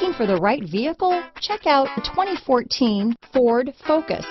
Looking for the right vehicle? Check out the 2014 Ford Focus.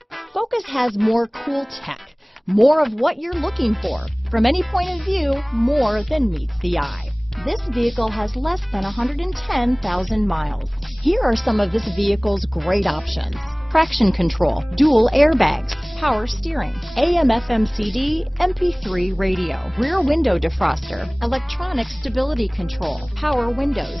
Focus has more cool tech, more of what you're looking for. From any point of view, more than meets the eye. This vehicle has less than 110,000 miles. Here are some of this vehicle's great options. Traction control, dual airbags, power steering, AM FM CD, MP3 radio, rear window defroster, electronic stability control, power windows,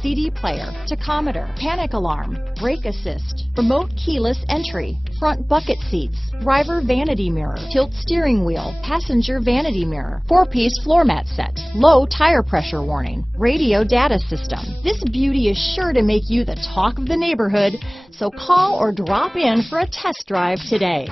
CD player, tachometer, panic alarm, brake assist, remote keyless entry, front bucket seats, driver vanity mirror, tilt steering wheel, passenger vanity mirror, four-piece floor mat set, low tire pressure warning, radio data system. This beauty is sure to make you the talk of the neighborhood, so call or drop in for a test drive today.